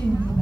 25、